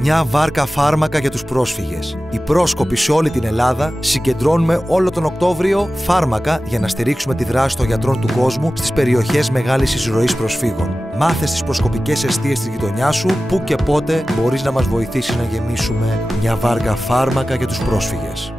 Μια βάρκα φάρμακα για τους πρόσφυγες. Οι πρόσκοποι σε όλη την Ελλάδα συγκεντρώνουμε όλο τον Οκτώβριο φάρμακα για να στηρίξουμε τη δράση των γιατρών του κόσμου στις περιοχές μεγάλης εισρωής προσφύγων. Μάθε στις προσκοπικές αιστείες της γειτονιάς σου που και πότε μπορείς να μας βοηθήσεις να γεμίσουμε μια βάρκα φάρμακα για τους πρόσφυγες.